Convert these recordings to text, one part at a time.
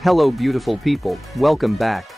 Hello beautiful people, welcome back.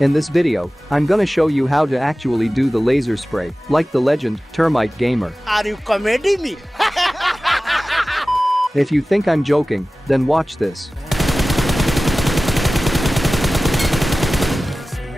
In this video, I'm gonna show you how to actually do the laser spray, like the legend, Termite Gamer. Are you comedy me? If you think I'm joking, then watch this.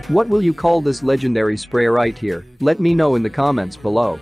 What will you call this legendary spray right here? Let me know in the comments below.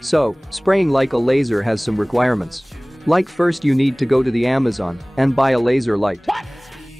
So, spraying like a laser has some requirements. Like first you need to go to the Amazon and buy a laser light.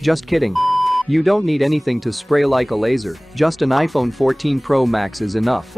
Just kidding. You don't need anything to spray like a laser, just an iPhone 14 Pro Max is enough.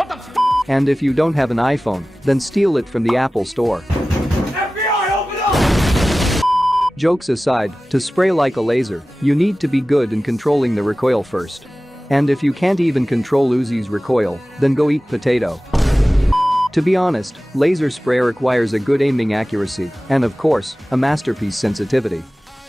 And if you don't have an iPhone, then steal it from the Apple Store. Jokes aside, to spray like a laser, you need to be good in controlling the recoil first. And if you can't even control Uzi's recoil, then go eat potato. To be honest, laser spray requires a good aiming accuracy and of course, a masterpiece sensitivity.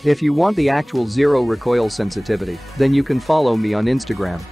If you want the actual zero recoil sensitivity, then you can follow me on Instagram.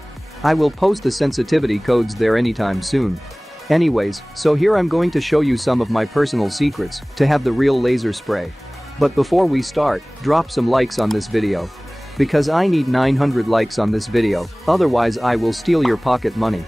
I will post the sensitivity codes there anytime soon. Anyways, so here I'm going to show you some of my personal secrets to have the real laser spray. But before we start, drop some likes on this video. Because I need 900 likes on this video, otherwise I will steal your pocket money.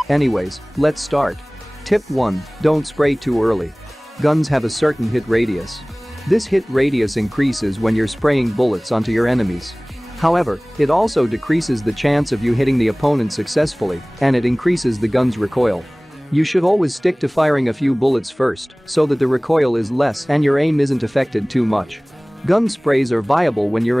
Anyways, let's start. Tip 1, don't spray too early. Guns have a certain hit radius. This hit radius increases when you're spraying bullets onto your enemies. However, it also decreases the chance of you hitting the opponent successfully, and it increases the gun's recoil. You should always stick to firing a few bullets first, so that the recoil is less and your aim isn't affected too much. Gun sprays are viable when you're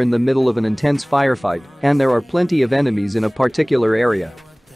in the middle of an intense firefight and there are plenty of enemies in a particular area.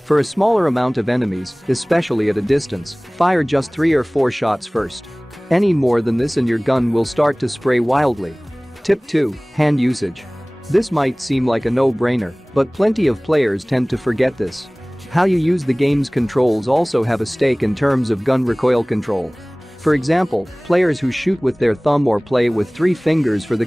For a smaller amount of enemies, especially at a distance, fire just 3 or 4 shots first. Any more than this and your gun will start to spray wildly. Tip 2. Hand usage. This might seem like a no-brainer, but plenty of players tend to forget this. How you use the game's controls also have a stake in terms of gun recoil control. For example, players who shoot with their thumb or play with three fingers for the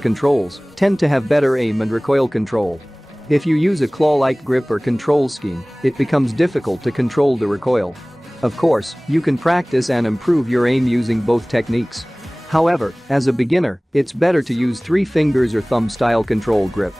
controls tend to have better aim and recoil control. If you use a claw-like grip or control scheme, it becomes difficult to control the recoil. Of course, you can practice and improve your aim using both techniques. However, as a beginner, it's better to use three fingers or thumb-style control grip.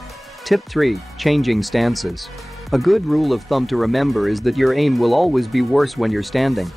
Tip 3. Changing stances. A good rule of thumb to remember is that your aim will always be worse when you're standing.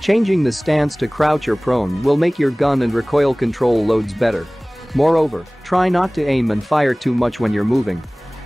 Changing the stance to crouch or prone will make your gun and recoil control loads better. Moreover, try not to aim and fire too much when you're moving.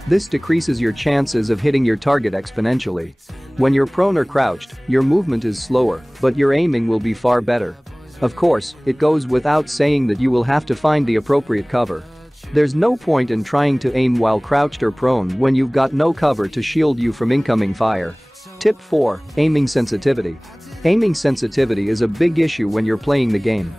This decreases your chances of hitting your target exponentially. When you're prone or crouched, your movement is slower, but your aiming will be far better. Of course, it goes without saying that you will have to find the appropriate cover. There's no point in trying to aim while crouched or prone when you've got no cover to shield you from incoming fire. Tip 4. Aiming sensitivity. Aiming sensitivity is a big issue when you're playing the game.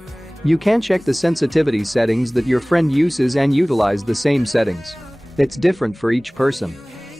You can check the sensitivity settings that your friend uses and utilize the same settings. It's different for each person.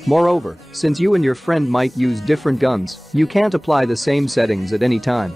Moreover, since you and your friend might use different guns, you can't apply the same settings at any time.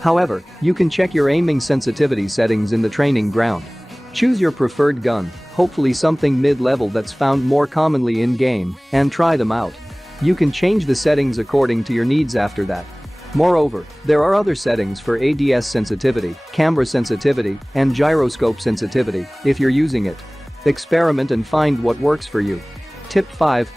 However, you can check your aiming sensitivity settings in the training ground. Choose your preferred gun, hopefully something mid-level that's found more commonly in-game, and try them out. You can change the settings according to your needs after that. Moreover, there are other settings for ADS sensitivity, camera sensitivity, and gyroscope sensitivity if you're using it. Experiment and find what works for you. Tip 5.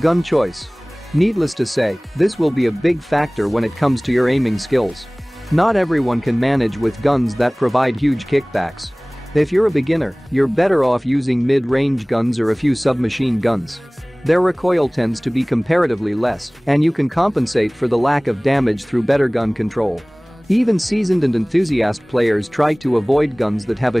Gun choice. Needless to say, this will be a big factor when it comes to your aiming skills. Not everyone can manage with guns that provide huge kickbacks. If you're a beginner, you're better off using mid-range guns or a few submachine guns. Their recoil tends to be comparatively less, and you can compensate for the lack of damage through better gun control. Even seasoned and enthusiast players try to avoid guns that have a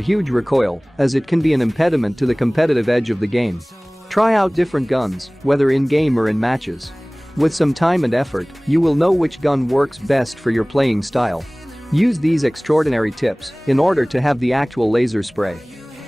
huge recoil, as it can be an impediment to the competitive edge of the game. Try out different guns, whether in-game or in matches. With some time and effort, you will know which gun works best for your playing style. Use these extraordinary tips in order to have the actual laser spray.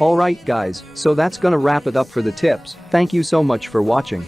Alright guys, so that's gonna wrap it up for the tips, thank you so much for watching.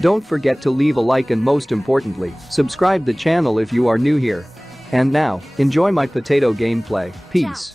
Don't forget to leave a like and most importantly, subscribe the channel if you are new here. And now, enjoy my potato gameplay, peace.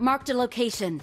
Marked a location.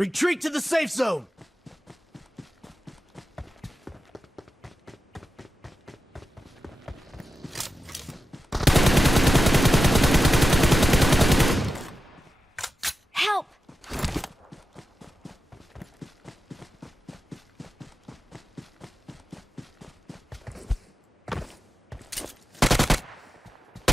Retreat to the safe zone!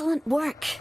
Excellent work.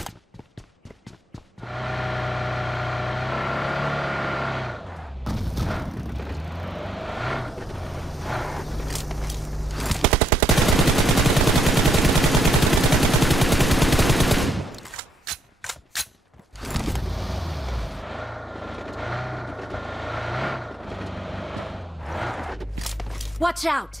Watch out!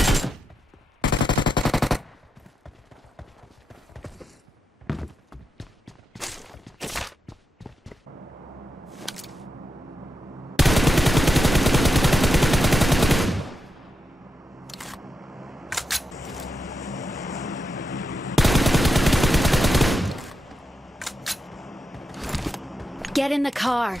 Get in the car.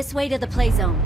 This way to the play zone.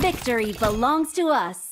Victory belongs to us.